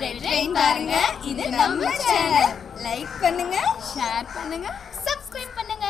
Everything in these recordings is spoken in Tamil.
ரெட் பாருங்க இது நம்ம சேனல் லைக் பண்ணுங்க ஷேர் பண்ணுங்க சப்ஸ்கிரைப் பண்ணுங்க.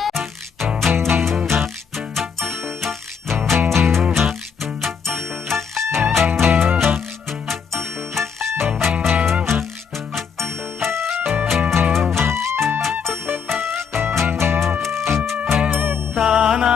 தானா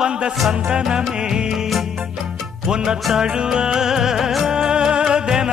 வந்த சந்தனமே உன்னை தழுவ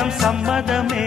தினம் சம்மதமே.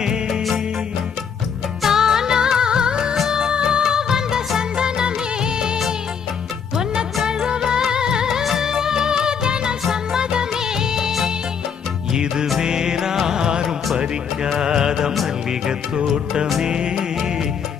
இது வேறாரும் பறிக்காத மல்லிகை தோட்டமே.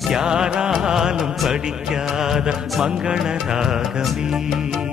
யாராலும் படிக்காத மங்கள ராகமே.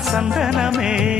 சந்தனமே.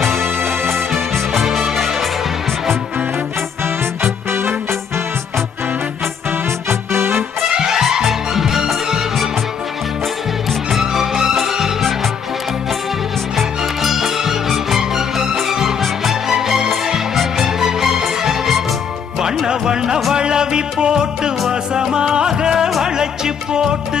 வண்ண வளவி போட்டு வசமாக வளைச்சு போட்டு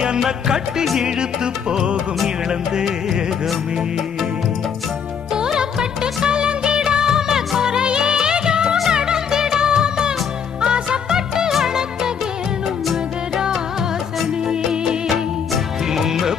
என்ன கட்டி இழுத்து போகும் இளந்தேகமே.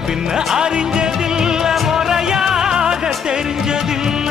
பின்ன அறிஞ்சதில்ல முறையாக தெரிஞ்சதில்ல.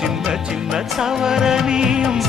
சின்ன சின்ன தவற நீயும்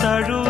தழுவ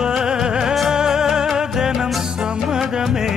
தினம் சம்மதமே.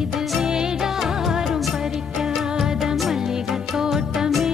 இது வேறாரும் பறிக்காத மல்லிகை தோட்டமே.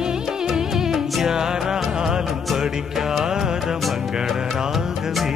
யாராலும் படிக்காத மங்கள ராகமே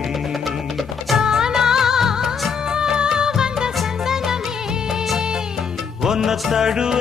உன்னை தழுவ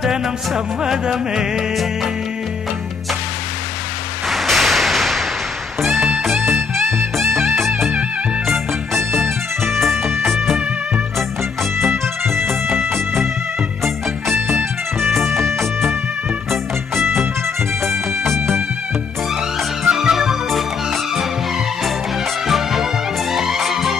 தினம் சம்மதமே.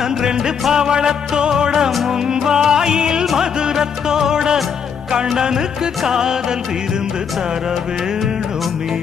முன்னன் ரெண்டு பவளத்தோட முன்வாயில் மதுரத்தோட கண்ணனுக்கு காதல் விருந்து தர வேணுமே.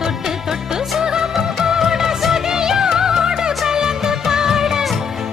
தொட்டு தொட்டு சுகமும் கூட சுதியோடு கலந்து பாட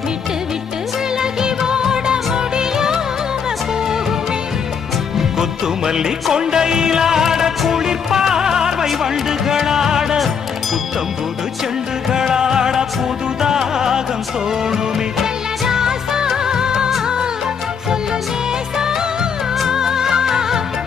விட்டு விட்டு விலகி ஓட முடியாம போகுமே. கொத்துமல்லி கொண்டையிலாட குளிர் பார்வை வண்டுகளாட புத்தம் புது செண்டுகளாட புதுதாகம் தோணுமே செல்ல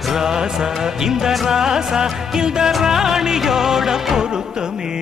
ராசா இந்த ராசா இந்த ராணியோட பொருத்தமே.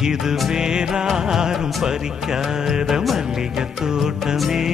இது வேறாரும் பறிக்காத மல்லிகை தோட்டமே.